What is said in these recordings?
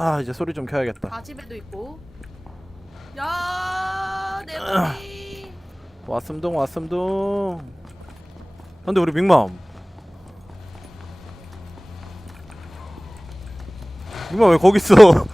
아 이제 소리 좀 켜야겠다. 가집에도 있고. 야, 내 머리. 왔음동 왔음동. 근데 우리 빅맘. 빅맘 왜 거기 있어?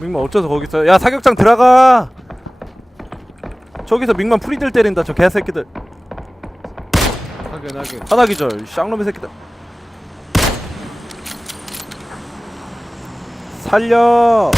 빅맘 어째서 거기 있어? 야 사격장 들어가! 저기서 빅맘 프리들 때린다 저 개새끼들 확인 확인 하나 기절. 쌍놈의 새끼들. 살려!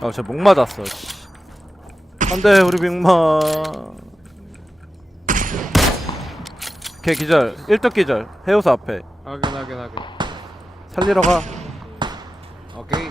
아쟤목 맞았어 씨. 안돼 우리 빅마. 걔 기절. 1등 기절. 해우서 앞에. 확인 확인 확인 살리러 가. 오케이